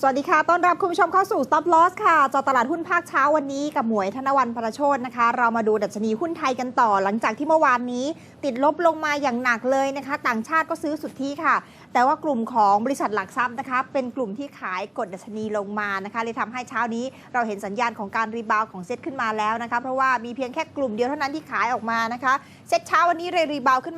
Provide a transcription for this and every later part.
สวัสดีค่ะ ต้อนรับคุณผู้ชมเข้าสู่ Stop Loss ค่ะจอตลาดหุ้นภาคเช้าวันนี้กับหมวยธนวันประโชนนะคะ เรามาดูดัชนีหุ้นไทยกันต่อ หลังจากที่เมื่อวานนี้ ติดลบลงมาอย่างหนักเลยนะคะ ต่างชาติก็ซื้อสุทธิค่ะ แต่ว่ากลุ่มของบริษัทหลักทรัพย์นะคะ เป็นกลุ่มที่ขายกดดัชนีลงมานะคะเลยทำให้เช้านี้เราเห็นสัญญาณของการรีบาวของเซ็ตขึ้นมาแล้วนะคะ เพราะว่ามีเพียงแค่กลุ่มเดียวเท่านั้นที่ขายออกมานะคะเซ็ตเช้าวันนี้เลยรีบาวขึ้น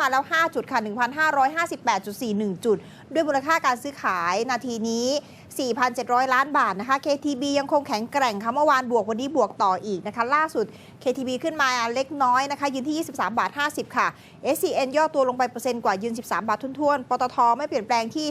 มาแล้ว 5 จุดค่ะ 1,558.41 จุด ด้วยมูลค่าการซื้อขายนาทีนี้ 4,700 ล้านบาทนะคะ KTB ยังคงแข็งแกร่งค่ะเมื่อวานบวกวันนี้บวกต่ออีกนะคะ ล่าสุด KTB ขึ้นมาเล็กน้อยนะคะ ยืนที่ 23 บาท 50 ค่ะ SCN ย่อตัวลงไปเปอร์เซ็นต์กว่ายืน 13 บาททุนๆปตทไม่เปลี่ยนแปลงที่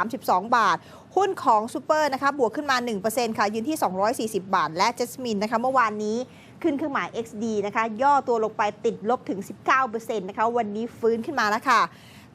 332 บาท หุ้นของซูเปอร์นะคะบวกขึ้นมา 1%ค่ะ ยืนที่ 240 บาท และ Jasmine นะคะเมื่อวานนี้ขึ้นเครื่องหมาย XD นะคะ ย่อตัวลงไปติดลบถึง 19%นะคะ วันนี้ฟื้นขึ้นมาแล้วค่ะ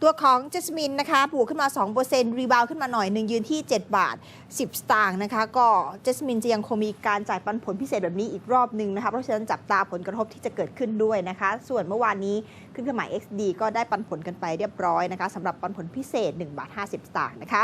ตัวของ Jasmine นะคะบวกขึ้นมา 2%รีบาวขึ้นมาหน่อยหนึ่งยืนที่ 7 บาท 10 สตางค์นะคะ ก็ Jasmine จะยังคงมีการจ่ายปันผลพิเศษแบบนี้อีกรอบหนึ่งนะคะ เพราะฉะนั้นจับตาผลกระทบที่จะเกิดขึ้นด้วยนะคะ ส่วนเมื่อวานนี้ขึ้นเครื่องหมาย XD ก็ได้ปันผลกันไปเรียบร้อยนะคะสำหรับปันผลพิเศษ1บาท50 สตางค์นะคะ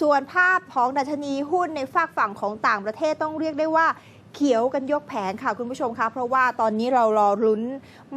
ส่วนภาพของดัชนีหุ้นในฝากฝั่งของต่างประเทศต้องเรียกได้ว่า เขียวกันยกแผงค่ะคุณผู้ชมคะเพราะว่าตอนนี้เรารอรุ้น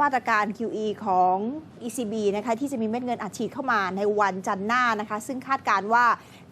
มาตรการ QE ของ ECB นะคะที่จะมีเม็ดเงินอัดฉีดเข้ามาในวันจันทร์หน้านะคะ ซึ่งคาดการว่า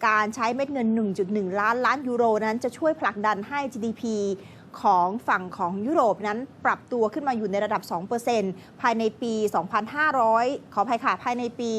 การใช้เม็ดเงิน 1.1 ล้านล้านยูโรนั้นจะช่วยผลักดันให้ GDP ของฝั่งของยุโรปนั้นปรับตัวขึ้นมาอยู่ในระดับ 2%ภายในปี 2,500 ขออภัยค่ะ ภายในปี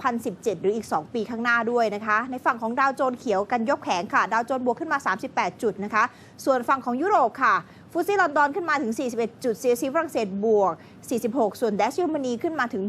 2017 หรืออีก 2 ปีข้างหน้าด้วยนะคะ ในฝั่งของดาวโจนส์เขียวกันยกแผงค่ะ ดาวโจนส์บวกขึ้นมา 38 จุดนะคะ ส่วนฝั่งของยุโรปค่ะฟุตซี่ลอนดอนขึ้นมาถึง 41 จุด CAC ฝรั่งเศสบวก 46 ส่วนเดชเยอรมนีขึ้นมาถึง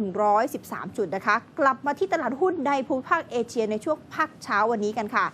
113 จุดนะคะ กลับมาที่ตลาดหุ้นในภูมิภาคเอเชียในช่วงภาคเช้าวันนี้กันค่ะ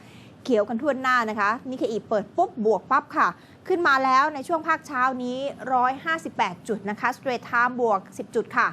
เขียวกันทั่วหน้านะคะ นิเคอีเปิดปุ๊บบวกปั๊บค่ะ ขึ้นมาแล้วในช่วงภาคเช้านี้ 158 จุดนะคะสเตรทไทม์บวก 10 จุดค่ะ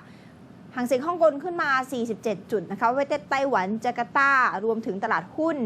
หางเสียงฮ่องกงขึ้นมา 47 จุดนะคะเวเตไต้หวันจาการ์ตารวมถึงตลาดหุ้น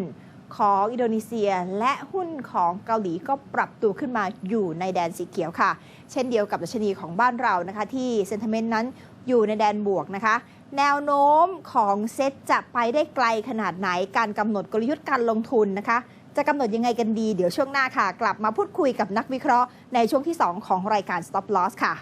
ของอินโดนีเซียและหุ้นของเกาหลีก็ปรับตัวขึ้นมาอยู่ในแดนสีเขียวค่ะ เช่นเดียวกับดัชนีของบ้านเรานะคะ ที่เซนติเมนต์นั้นอยู่ในแดนบวกนะคะ แนวโน้มของเซ็ตจะไปได้ไกลขนาดไหน การกำหนดกลยุทธ์การลงทุนนะคะ จะกำหนดยังไงกันดี เดี๋ยวช่วงหน้าค่ะ กลับมาพูดคุยกับนักวิเคราะห์ในช่วงที่ 2 ของรายการ Stop Loss ค่ะ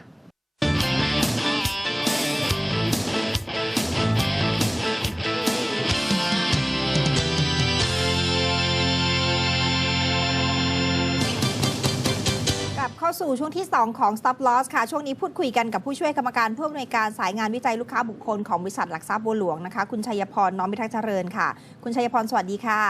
สู่ช่วงที่ 2 ของ Stop Loss ค่ะ ช่วงนี้พูดคุยกันกับผู้ช่วยกรรมการผู้อำนวยการสายงานวิจัยลูกค้าบุคคลของบริษัทหลักทรัพย์บัวหลวงนะคะ คุณชัยพรน้อมมิทักษ์เจริญค่ะ คุณชัยพรสวัสดีค่ะ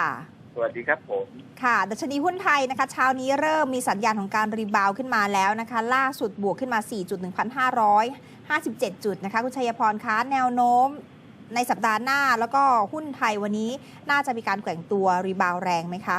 สวัสดีครับผม ค่ะ ดัชนีหุ้นไทยนะคะเช้านี้เริ่มมีสัญญาณของการรีบาวด์ขึ้นมาแล้วนะคะ ล่าสุดบวกขึ้นมา 4.1557 จุดนะคะ คุณชัยพรคะแนวโน้มในสัปดาห์หน้าแล้วก็หุ้นไทยวันนี้น่าจะมีการแกว่งตัวรีบาวด์แรงไหมคะ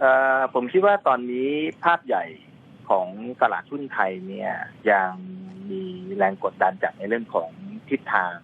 เอ่อผมคิดว่าตอนนี้ภาพใหญ่ ของตลาดหุ้นไทยเนี่ยยังมีแรงกดดันจากในเรื่องของทิศทาง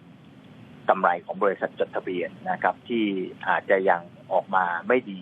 กำไรของบริษัทจดทะเบียนนะครับ ที่อาจจะยังออกมาไม่ดี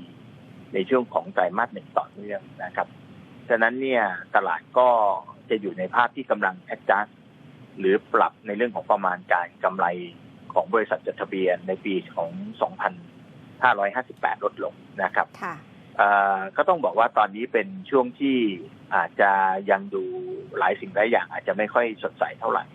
ในช่วงของไตรมาสหนึ่งต่อเนื่องนะครับฉะนั้นเนี่ยตลาดก็จะอยู่ในภาพที่กำลัง adjust หรือปรับในเรื่องของประมาณการกำไรของบริษัทจดทะเบียนในปีของ 2,558 ลดลงนะครับค่ะ ก็ต้องบอกว่าตอนนี้เป็นช่วงที่อาจจะยังดูหลายสิ่งหลายอย่าง อาจจะไม่ค่อยสดใสเท่าไหร่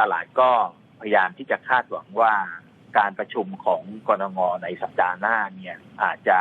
ตลาดก็พยายามที่จะคาดหวังว่าการประชุมของกรงงในสัปดาห์หน้าเนี่ย อาจจะ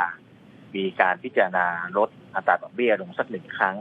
มีการพิจารณาลดอัตราดอกเบี้ยลงสักหนึ่งครั้ง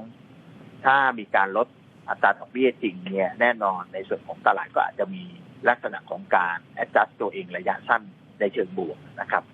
ถ้ามีการลดอัตราดอกเบี้ยจริงเนี่ยแน่นอนในส่วนของตลาดก็อาจจะมีลักษณะของการ adjust ตัวเองระยะสั้นในเชิงบวกนะครับ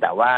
แต่ว่า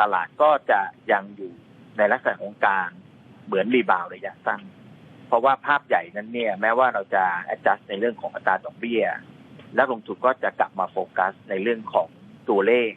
ตลาดก็จะยังอยู่ในลักษณะของการเหมือนรีบาวด์ระยะสั้น เพราะว่าภาพใหญ่นั้นเนี่ย แม้ว่าเราจะ adjust ในเรื่องของอัตราดอกเบี้ยนักลงทุนก็จะกลับมาโฟกัสในเรื่องของตัวเลข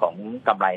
ของกำไร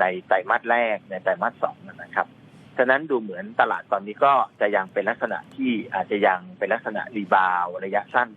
ในไตรมาสแรกในไตรมาสสองนะครับ ฉะนั้นดูเหมือนตลาดตอนนี้ก็จะยังเป็นลักษณะที่อาจจะยังเป็นลักษณะรีบาวด์ระยะสั้น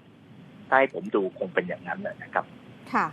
ถ้าให้ผมดูคงเป็นอย่างนั้นนะครับ ค่ะ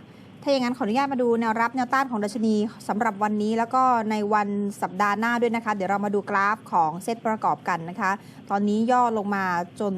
ถ้าอย่างนั้นขออนุญาตมาดูแนวรับแนวต้านของดัชนีสำหรับวันนี้แล้วก็ในวันสัปดาห์หน้าด้วยนะคะ เดี๋ยวเรามาดูกราฟของเซตประกอบกันนะคะ ตอนนี้ย่อลงมาจน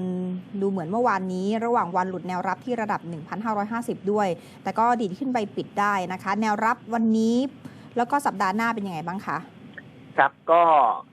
ดูเหมือนเมื่อวานนี้ ระหว่างวันหลุดแนวรับที่ระดับ 1,550 ด้วย แต่ก็ดีดขึ้นไปปิดได้นะคะ แนวรับวันนี้แล้วก็สัปดาห์หน้าเป็นยังไงบ้างคะครับก็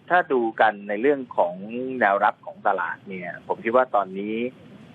ถ้าดูกันในเรื่องของแนวรับของตลาดเนี่ย ผมคิดว่าตอนนี้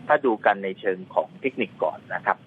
ถ้าดูกันในเชิงของเทคนิคก่อนนะครับ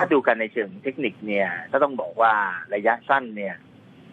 ถ้าดูกันในเชิงเทคนิคเนี่ยก็ต้องบอกว่าระยะสั้นเนี่ย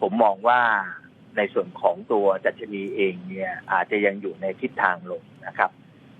ผมมองว่าในส่วนของตัวจัชนีเองเนี่ย อาจจะยังอยู่ในทิศทางลงนะครับ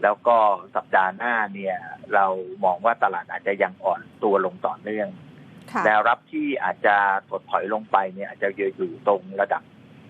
แล้วก็สัปดาห์หน้าเนี่ย เรามองว่าตลาดอาจจะยังอ่อนตัวลงต่อเนื่องค่ะแนวรับที่อาจจะถดถอยลงไปเนี่ย อาจจะอยู่ตรงระดับ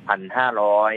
พันห้าร้อย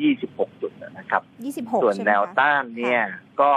ยี่สิบหกจุดนะครับ26ส่วนใช่ไหมแนวคะต้านเนี่ยก็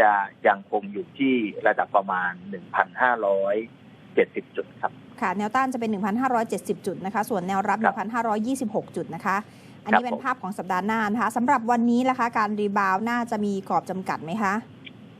จะยังคงอยู่ที่ระดับประมาณหนึ่งพันห้าร้อยเจ็ดสิบจุดครับ ค่ะ แนวต้านจะเป็น 1,570 จุดนะคะ ส่วนแนวรับครับ1,526 จุดนะคะ อันครันี้บเป็นผมภาพของสัปดาห์หน้านะคะสำหรับวันนี้ล่ะคะ การรีบาวด์น่าจะมีกรอบจำกัดไหมคะ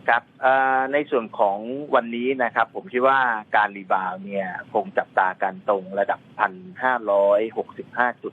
ครับเอ่อในส่วนของวันนี้นะครับ ผมคิดว่าการรีบาวด์เนี่ยคงจับตากันตรงระดับพันห้าร้อยหกสิบห้าจุด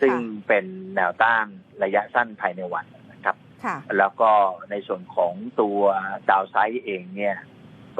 ซึ่งเป็นแนวต้านระยะสั้นภายในวันนะครับค่ะ แล้วก็ในส่วนของตัวดาวไซด์เองเนี่ย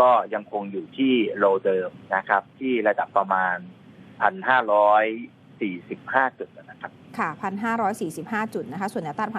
ก็ยังคงอยู่ที่โลเดิมนะครับ ที่ระดับประมาณพันห้าร้อยสี่สิบห้าจุดนะครับ ค่ะ 1,545 จุดนะคะ ส่วนแนวต้าน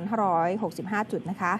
1,565 จุดนะคะ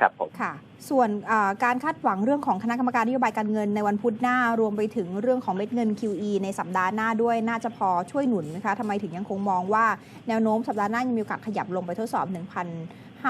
ครับผมค่ะ ส่วนอ่าการคาดหวังเรื่องของคณะกรรมการนโยบายการเงินในวันพุธหน้ารวมไปถึงเรื่องของเม็ดเงิน QE ในสัปดาห์หน้าด้วยน่าจะพอช่วยหนุนนะคะทำไมถึงยังคงมองว่าแนวโน้มสัปดาห์หน้ายังมีโอกาสขยับลงไปทดสอบ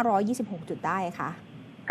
526 จุดได้คะ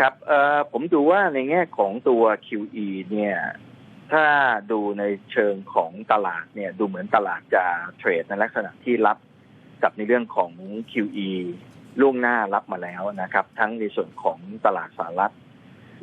ครับเออผมดูว่าในแง่ของตัว QE เนี่ย ถ้าดูในเชิงของตลาดเนี่ย ดูเหมือนตลาดจะเทรดในลักษณะที่รับกับในเรื่องของ QE ล่วงหน้ารับมาแล้วนะครับ ทั้งในส่วนของตลาดสหรัฐ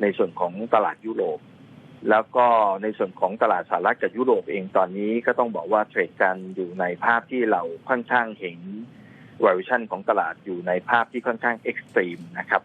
ในส่วนของตลาดยุโรป แล้วก็ในส่วนของตลาดสหรัฐกับยุโรปเองตอนนี้ก็ต้องบอกว่าเทรดกันอยู่ในภาพที่เราค่อนข้างเห็น valuation ของตลาดอยู่ในภาพที่ค่อนข้างเอ็กซ์ตรีมนะครับ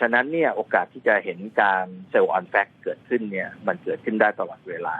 ฉะนั้นเนี่ยโอกาสที่จะเห็นการเซลล์ออนแฟกเกิดขึ้นเนี่ยมันเกิดขึ้นได้ตลอดเวลา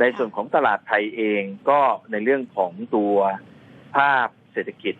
ในส่วนของตลาดไทยเองก็ในเรื่องของตัวภาพเศรษฐกิจ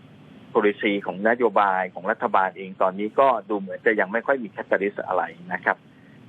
policy ของนโยบายของรัฐบาลเองตอนนี้ก็ดูเหมือนจะยังไม่ค่อยมีแคตตาลิสอะไรนะครับ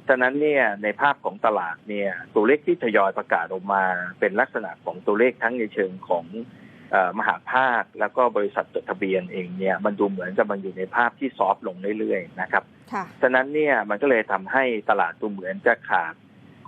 ฉะนั้นเนี่ยในภาพของตลาดเนี่ยตัวเลขที่ทยอยประกาศออกมา เป็นลักษณะของตัวเลขทั้งในเชิงของ มหาภาคแล้วก็บริษัทจดทะเบียนเองเนี่ยมันดูเหมือนจะมันอยู่ในภาพที่ซอฟต์ลงเรื่อยๆนะครับค่ะฉะนั้นเนี่ยมันก็เลยทำให้ตลาดดูเหมือนจะขาด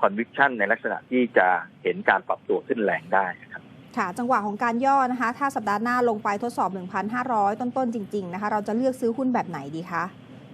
conviction ในลักษณะที่จะเห็นการปรับตัวขึ้นแรงได้ครับค่ะ จังหวะของการย่อนะคะ ถ้าสัปดาห์หน้าลงไปทดสอบ 1,500 ต้นๆ จริง ๆ นะคะ เราจะเลือกซื้อหุ้นแบบไหนดีคะ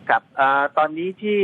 ครับเออตอนนี้ที่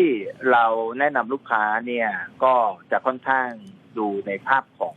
เราแนะนำลูกค้าเนี่ยก็จะค่อนข้างดูในภาพของ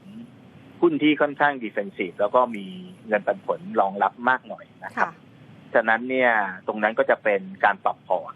หุ้นที่ค่อนข้างดิเฟนซีฟแล้วก็มีเงินปันผลรองรับมากหน่อยนะครับค่ะฉะนั้นเนี่ยตรงนั้นก็จะเป็นการปรับพอร์ต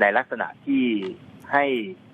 ในลักษณะที่ให้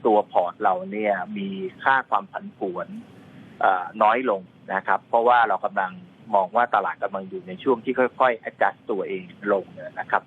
ตัวพอร์ตเราเนี่ยมีค่าความผันผวนเอ่อน้อยลงนะครับ เพราะว่าเรากำลังมองว่าตลาดกำลังอยู่ในช่วงที่ค่อยๆ adjust ตัวเองลงเนี่ยนะครับ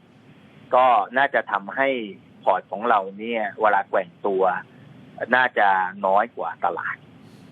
ก็น่าจะทำให้พอร์ตของเราเนี่ยเวลาแกว่งตัว น่าจะน้อยกว่าตลาด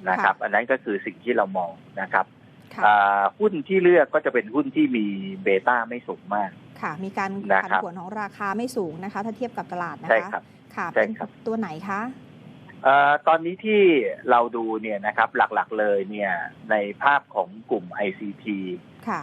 นะครับ อันนั้นก็คือสิ่งที่เรามองนะครับค่ะอ่าหุ้นที่เลือกก็จะเป็นหุ้นที่มีเบต้าไม่สูงมาก ค่ะ มีการนะผันครับผวนของราคาไม่สูงนะคะ ถ้าเทียบกับตลาดนะใช่คะครับค่ะใช่เป็นครับตัวไหนคะเอ่อตอนนี้ที่เราดูเนี่ยนะครับหลักๆเลยเนี่ยในภาพของกลุ่ม ICT ค่ะ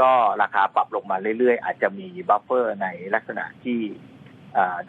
ก็ราคาปรับลงมาเรื่อยๆ อาจจะมีบัฟเฟอร์ในลักษณะที่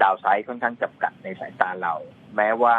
ดาวไซด์ค่อนข้างจำกัดในสายตาเรา แม้ว่า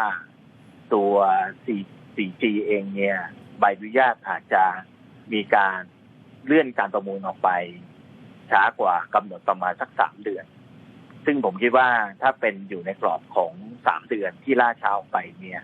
ตัว 4G เองเนี่ยใบอนุญาตอาจจะมีการเลื่อนการประมูลออกไป ช้ากว่ากำหนดประมาณสักสามเดือน ซึ่งผมคิดว่าถ้าเป็นอยู่ในกรอบของสามเดือนที่ล่าช้าออกไปเนี่ย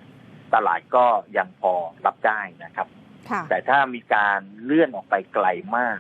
ตลาดก็ยังพอรับได้นะครับค่ะแต่ถ้ามีการเลื่อนออกไปไกลมาก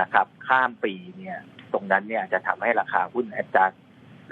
นะครับ ข้ามปีเนี่ยตรงนั้นเนี่ยจะทำให้ราคาหุ้นแอดจัส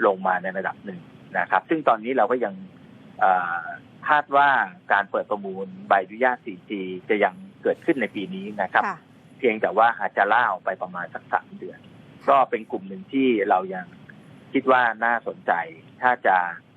ลงมาในระดับหนึ่งนะครับ ซึ่งตอนนี้เราก็ยังเอ่อ คาดว่าการเปิดประมูลใบอนุญาต 4G จะยังเกิดขึ้นในปีนี้นะครับค่ะเพียงแต่ว่าอาจจะล่าออกไปประมาณสักสามเดือน ก็เป็นกลุ่มหนึ่งที่เรายังคิดว่าน่าสนใจถ้าจะ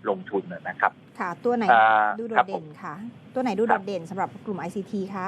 ลงทุนนะครับ ค่ะ ตัวไหนเอ่อดูโดครัดบเด่นผมคะตัวไหนดูคโดรับดเด่นสำหรับกลุ่ม ICT คะ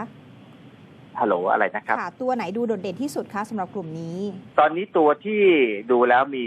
ฮัลโหลอะไรนะครับค่ะ ตัวไหนดูโดดเด่นที่สุดคะสำหรับกลุ่มนี้ ตอนนี้ตัวที่ดูแล้วมี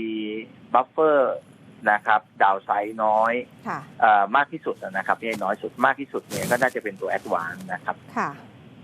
บัฟเฟอร์ นะครับดาวไซด์น้อยค่ะเอ่อมากที่สุดนะครับไม่ใช่น้อยสุดมากที่สุดเนี่ยก็น่าจะเป็นตัวแอดวานนะครับค่ะ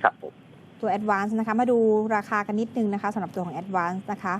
ครับผมตัว Advance นะคะมาดูราคากันนิดนึงนะคะสำหรับตัวของ Advance นะคะ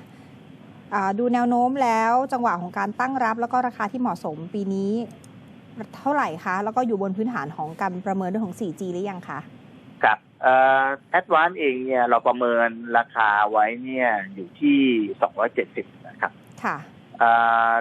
อ่าดูแนวโน้มแล้วจังหวะของการตั้งรับ แล้วก็ราคาที่เหมาะสมปีนี้เท่าไหร่คะ แล้วก็อยู่บนพื้นฐานของการประเมินเรื่องของ 4G หรือยังคะครับเอ่อแอดวานเองเนี่ยเราประเมินราคาไว้เนี่ยอยู่ที่ 270 นะครับ ค่ะเอ่อ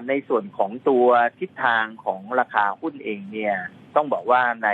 ในส่วนของตัวทิศทางของราคาหุ้นเองเนี่ย ต้องบอกว่าใน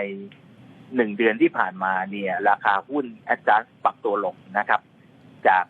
หนึ่งเดือนที่ผ่านมาเนี่ย ราคาหุ้น adjust ปรับตัวลงนะครับ จาก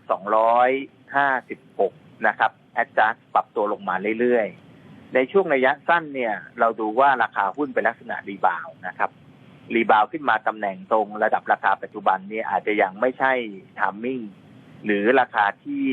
256นะครับ adjust ปรับตัวลงมาเรื่อยๆ ในช่วงระยะสั้นเนี่ย เราดูว่าราคาหุ้นเป็นลักษณะรีบาวด์นะครับ รีบาวด์ขึ้นมาตำแหน่งตรงระดับราคาปัจจุบันเนี่ยอาจจะยังไม่ใช่ทามมิ่งหรือราคาที่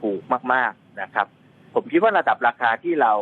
ถูกมาก ๆนะครับ ผมคิดว่าระดับราคาที่เรา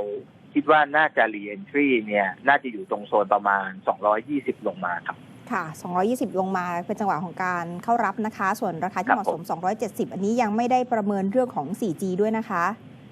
คิดว่าน่าจะ re-entry เนี่ย น่าจะอยู่ตรงโซนประมาณ 220 ลงมาครับค่ะ 220 ลงมาเป็นจังหวะของการเข้ารับนะคะ ส่วนราคาคที่รับเหมาะสม 270 อันนี้ยังไม่ได้ประเมินเรื่องของ 4G ด้วยนะคะ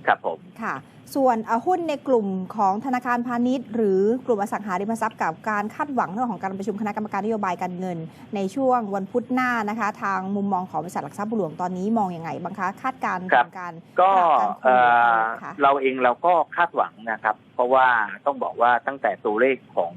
ครับผมค่ะ ส่วนเอาหุ้นในกลุ่มของธนาคารพาณิชย์ หรือกลุ่มอสังหาริมทรัพย์กับการคาดหวังเรื่องของการประชุมคณะกรรมการนโยบายการเงิน ในช่วงวันพุธหน้านะคะ ทางมุมมองของบริษัทหลักทรัพย์บุหลวงตอนนี้มองอยังไงบ้างคะคาดการณ์ครับการก็การคงเอ่หรือออะไรคะเราเองเราก็คาดหวังนะครับ เพราะว่าต้องบอกว่าตั้งแต่ตัวเลขของ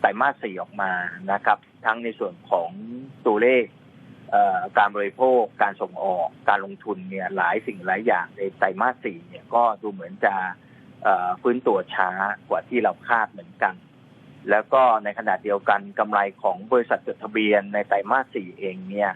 ไตรมาสสี่ออกมานะครับ ทั้งในส่วนของตัวเลขเอ่อ การบริโภค การส่งออก การลงทุนเนี่ยหลายสิ่งหลายอย่างในไตรมาสสี่เนี่ยก็ดูเหมือนจะฟื้นตัวช้ากว่าที่เราคาดเหมือนกัน แล้วก็ในขณะเดียวกันกำไรของบริษัทจดทะเบียนในไตรมาสสี่เองเนี่ย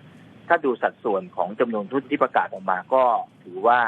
ถ้าดูสัดส่วนของจำนวนทุนที่ประกาศออกมาก็ถือว่า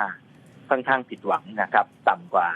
ค่อนข้างผิดหวังนะครับ ต่ำกว่า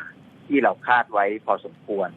ที่เราคาดไว้พอสมควร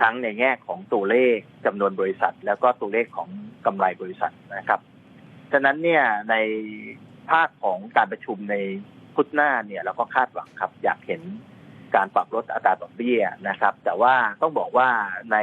ทั้งในแง่ของตัวเลขจำนวนบริษัท แล้วก็ตัวเลขของกำไรบริษัทนะครับ ฉะนั้นเนี่ยในภาคของการประชุมในพุธหน้าเนี่ยเราก็คาดหวังครับอยากเห็นการปรับลดอัตราดอกเบี้ยนะครับ แต่ว่าต้องบอกว่าใน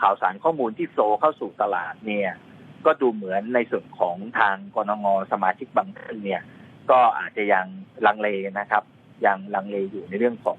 ข่าวสารข้อมูลที่โฟลว์เข้าสู่ตลาดเนี่ยก็ดูเหมือนในส่วนของทางกรงงสมาชิกบางท่านเนี่ย ก็อาจจะยังลังเลนะครับ ยังลังเลอยู่ในเรื่องของ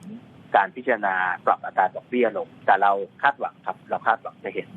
การพิจารณาปรับอัตราดอกเบี้ยลง แต่เราคาดหวังครับ เราคาดหวังจะเห็น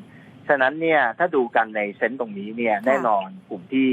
ฉะนั้นเนี่ยถ้าดูกันในเซนต์ตรงนี้เนี่ยแน่นอนกลุ่มที่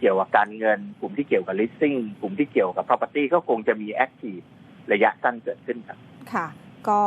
เกี่ยวกับการเงิน กลุ่มที่เกี่ยวกับ leasing กลุ่มที่เกี่ยวกับ property ก็คงจะมี active ระยะสั้นเกิดขึ้นครับ ค่ะ ก็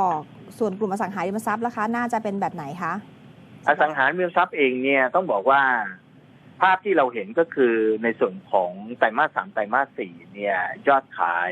ส่วนกลุ่มอสังหาริมทรัพย์ราคาน่าจะเป็นแบบไหนคะอสังหาริมทรัพย์เองเนี่ยต้องบอกว่าภาพที่เราเห็นก็คือในส่วนของไตรมาสสามไตรมาสสี่เนี่ย ยอดขาย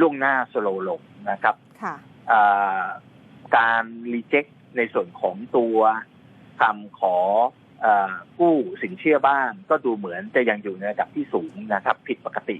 ล่วงหน้าสโลลงนะครับ ค่ะอ่าการรีเจ็คในส่วนของตัว คำขออากู้สินเชื่อบ้านก็ดูเหมือนจะยังอยู่ในระดับที่สูงนะครับ ผิดปกติ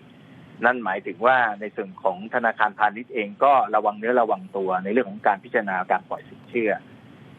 นั่นหมายถึงว่าในส่วนของธนาคารพาณิชย์เองก็ระวังเนื้อระวังตัวในเรื่องของการพิจารณาการปล่อยสินเชื่อ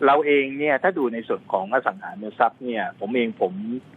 เราเองเนี่ยถ้าดูในส่วนของอสังหาริมทรัพย์เนี่ย ผมเองผม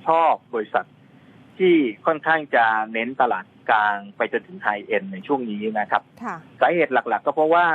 ชอบบริษัทที่ค่อนข้างจะเน้นตลาดกลางไปจนถึงไฮเอ็นในช่วงนี้นะครับค่ะสาเหตุหลัก ๆ ก็เพราะว่า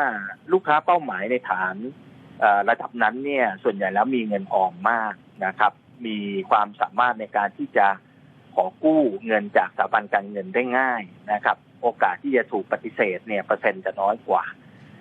ลูกค้าเป้าหมายในฐานเอ่อ ระดับนั้นเนี่ยส่วนใหญ่แล้วมีเงินออมมากนะครับ มีความสามารถในการที่จะขอกู้เงินจากสถาบันการเงินได้ง่ายนะครับ โอกาสที่จะถูกปฏิเสธเนี่ยเปอร์เซ็นต์จะน้อยกว่า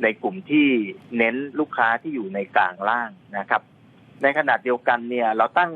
ในกลุ่มที่เน้นลูกค้าที่อยู่ในกลางล่างนะครับ ในขณะเดียวกันเนี่ยเราตั้ง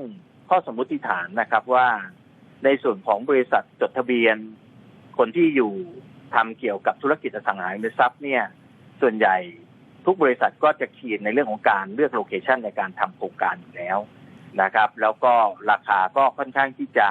ข้อสมมติฐานนะครับว่าในส่วนของบริษัทจดทะเบียน คนที่อยู่ทำเกี่ยวกับธุรกิจอสังหาริมทรัพย์เนี่ยส่วนใหญ่ ทุกบริษัทก็จะคีนในเรื่องของการเลือกโลเคชันในการทำโครงการอยู่แล้วนะครับ แล้วก็ราคาก็ค่อนข้างที่จะ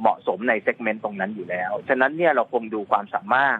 เหมาะสมในเซกเมนต์ตรงนั้นอยู่แล้ว ฉะนั้นเนี่ยเราคงดูความสามารถ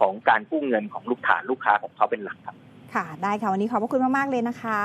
ของการกู้เงินของลูกฐานลูกค้าของเขาเป็นหลักครับ ค่ะ ได้ค่ะ วันนี้ขอบพระคุณมาก ๆ เลยนะคะ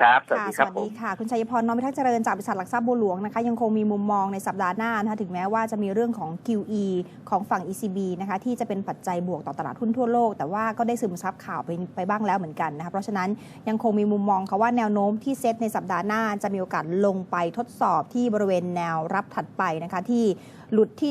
ครับ สวัสค่ะดีสครับวัสผดีมค่ะ คุณชัยพรน้อมพิทักษ์เจริญจากบริษัทหลักทรัพย์บัวหลวงนะคะ ยังคงมีมุมมองในสัปดาห์หน้านะคะ ถึงแม้ว่าจะมีเรื่องของ QE ของฝั่ง ECB นะคะ ที่จะเป็นปัจจัยบวกต่อตลาดหุ้นทั่วโลก แต่ว่าก็ได้ซึมซับข่าวไปไปบ้างแล้วเหมือนกันนะคะ เพราะฉะนั้นยังคงมีมุมมองค่ะว่าแนวโน้มที่เซตในสัปดาห์หน้าจะมีโอกาสลงไปทดสอบที่บริเวณแนวรับถัดไปนะคะที่หลุดที่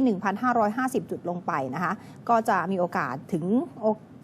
1,550 จุดลงไปนะคะ ก็จะมีโอกาสถึง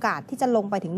กาสที่จะลงไปถึง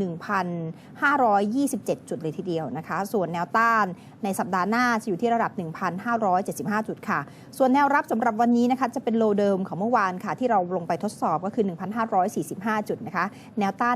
1,527 จุดเลยทีเดียวนะคะ ส่วนแนวต้านในสัปดาห์หน้าจะอยู่ที่ระดับ 1,575 จุดค่ะ ส่วนแนวรับสำหรับวันนี้นะคะจะเป็นโลเดิมของเมื่อวานค่ะ ที่เราลงไปทดสอบก็คือ 1,545 จุดนะคะ แนวต้าน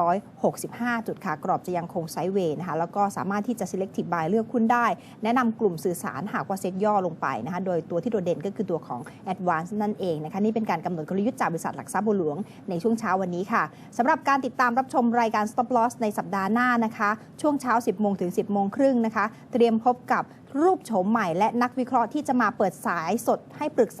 1,565 จุดค่ะ กรอบจะยังคงไซด์เวย์นะคะ แล้วก็สามารถที่จะ selective buy เลือกหุ้นได้ แนะนำกลุ่มสื่อสารหากว่าเซ็ตย่อลงไปนะคะ โดยตัวที่โดดเด่นก็คือตัวของ Advance นั่นเองนะคะ นี่เป็นการกำหนดกลยุทธ์จากบริษัทหลักทรัพย์บัวหลวงในช่วงเช้าวันนี้ค่ะสำหรับการติดตามรับชมรายการ Stop Loss ในสัปดาห์หน้านะคะ ช่วงเช้า 10 โมงถึง 10 โมงครึ่งนะคะ เตรียมพบกับ รูปโฉมใหม่และนักวิเคราะห์ที่จะมาเปิดสายสดให้ปรึกษ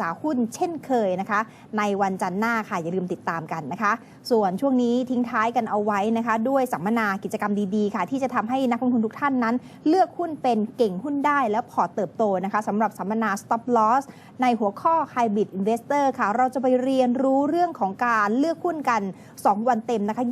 าหุ้นเช่นเคยนะคะ ในวันจันทร์หน้าค่ะ อย่าลืมติดตามกันนะคะ ส่วนช่วงนี้ทิ้งท้ายกันเอาไว้นะคะ ด้วยสัมมนากิจกรรมดีๆค่ะ ที่จะทำให้นักลงทุนทุกท่านนั้น เลือกหุ้นเป็นเก่งหุ้นได้และพอเติบโตนะคะสำหรับสัมมนา Stop Loss ในหัวข้อ Hybrid Investor ค่ะ เราจะไปเรียนรู้เรื่องของการเลือกหุ้นกัน 2 วันเต็มนะคะ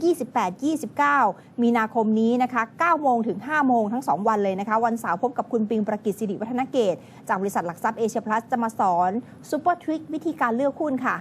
28-29 มีนาคมนี้นะคะ9โมงถึง5โมงทั้ง 2 วันเลยนะคะ วันเสาร์พบกับคุณปิงประกิตสิริวัฒนเกต จากบริษัทหลักทรัพย์เอเชียพลัสจะมาสอนซูเปอร์ทริควิธีการเลือกหุ้นค่ะ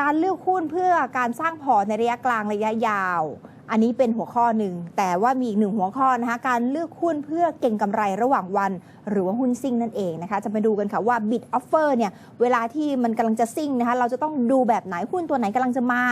การเลือกหุ้นเพื่อการสร้างพอร์ตในระยะกลางระยะยาว อันนี้เป็นหัวข้อหนึ่ง แต่ว่ามีอีกหนึ่งหัวข้อนะคะการเลือกหุ้นเพื่อเก่งกำไรระหว่างวัน หรือว่าหุ้นซิ่งนั่นเองนะคะ จะมาดูกันค่ะว่า bid offer เนี่ยเวลาที่มันกำลังจะซิ่งนะคะเราจะต้องดูแบบไหนหุ้นตัวไหนกำลังจะมา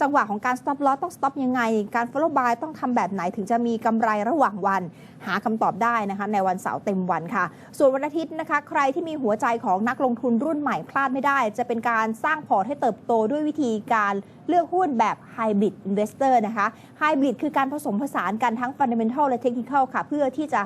จังหวะของการ stop loss ต้อง stop ยังไง การ follow buy ต้องทำแบบไหนถึงจะมีกำไรระหว่างวัน หาคำตอบได้นะคะในวันเสาร์เต็มวันค่ะ ส่วนวันอาทิตย์นะคะ ใครที่มีหัวใจของนักลงทุนรุ่นใหม่พลาดไม่ได้ จะเป็นการสร้างพอร์ตให้เติบโตด้วยวิธีการเลือกหุ้นแบบ hybrid investor นะคะ hybrid คือการผสมผสานกันทั้ง fundamental และ technical ค่ะ เพื่อที่จะ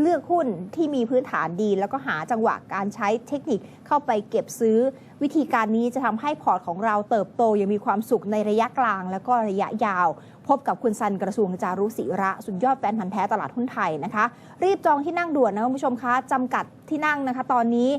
เลือกหุ้นที่มีพื้นฐานดี แล้วก็หาจังหวะการใช้เทคนิคเข้าไปเก็บซื้อ วิธีการนี้จะทำให้พอร์ตของเราเติบโตอย่างมีความสุขในระยะกลาง แล้วก็ระยะยาว พบกับคุณซันกระทรวงจารุศิระ สุดยอดแฟนพันธ์แท้ตลาดหุ้นไทยนะคะ รีบจองที่นั่งด่วนนะคุณผู้ชมคะจำกัดที่นั่งนะคะ ตอนนี้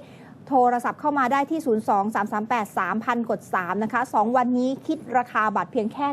โทรศัพท์เข้ามาได้ที่ 02-338-3000 กด 3 นะคะ 2 วันนี้คิดราคาบัตรเพียงแค่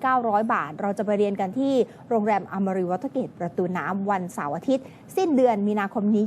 9,900 บาท เราจะไปเรียนกันที่โรงแรมอมรีวัตเกตประตูน้ำวันเสาร์อาทิตย์ สิ้นเดือนมีนาคมนี้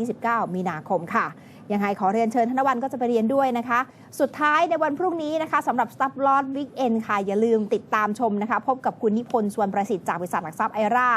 28-29 มีนาคมค่ะ ยังไงขอเรียนเชิญธนวันก็จะไปเรียนด้วยนะคะ สุดท้ายในวันพรุ่งนี้นะคะสำหรับ Stop Loss Weekend ค่ะ อย่าลืมติดตามชมนะคะ พบกับคุณนิพนธ์สวนประสิทธิ์จากบริษัทหลักทรัพย์ไอรา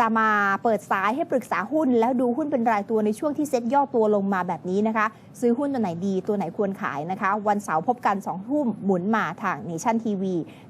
จะมาเปิดสายให้ปรึกษาหุ้น แล้วดูหุ้นเป็นรายตัวในช่วงที่เซ็ตย่อตัวลงมาแบบนี้นะคะ ซื้อหุ้นตัวไหนดีตัวไหนควรขายนะคะ วันเสาร์พบกัน2ทุ่มหมุนมาทาง Nation TV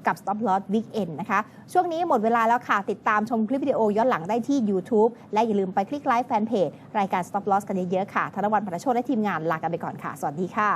กับ Stop Loss Weekend นะคะ ช่วงนี้หมดเวลาแล้วค่ะ ติดตามชมคลิปวิดีโอย้อนหลังได้ที่ YouTube และอย่าลืมไปคลิกไลค์แฟนเพจรายการ Stop Loss กันเยอะๆค่ะธนวันประโชดและทีมงานลากันไปก่อนค่ะ สวัสดีค่ะ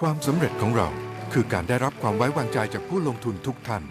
ความสำเร็จของเราคือการได้รับความไว้วางใจจากผู้ลงทุนทุกท่าน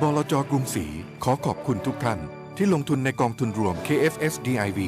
บลจกรุงศรีขอขอบคุณทุกท่าน ที่ลงทุนในกองทุนรวม KFS DIV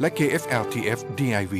และ KFLTF DIV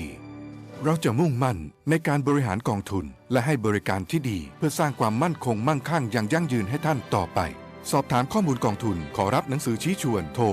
เราจะมุ่งมั่นในการบริหารกองทุน และให้บริการที่ดีเพื่อสร้างความมั่นคงมั่งคั่งอย่างยั่งยืนให้ท่านต่อไป สอบถามข้อมูลกองทุน ขอรับหนังสือชี้ชวนโทร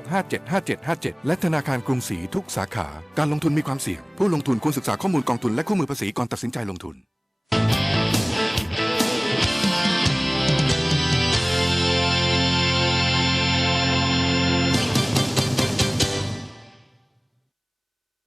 02-657-5757 และธนาคารกรุงศรีทุกสาขา การลงทุนมีความเสี่ยง ผู้ลงทุนควรศึกษาข้อมูลกองทุนและคู่มือภาษีก่อนตัดสินใจลงทุน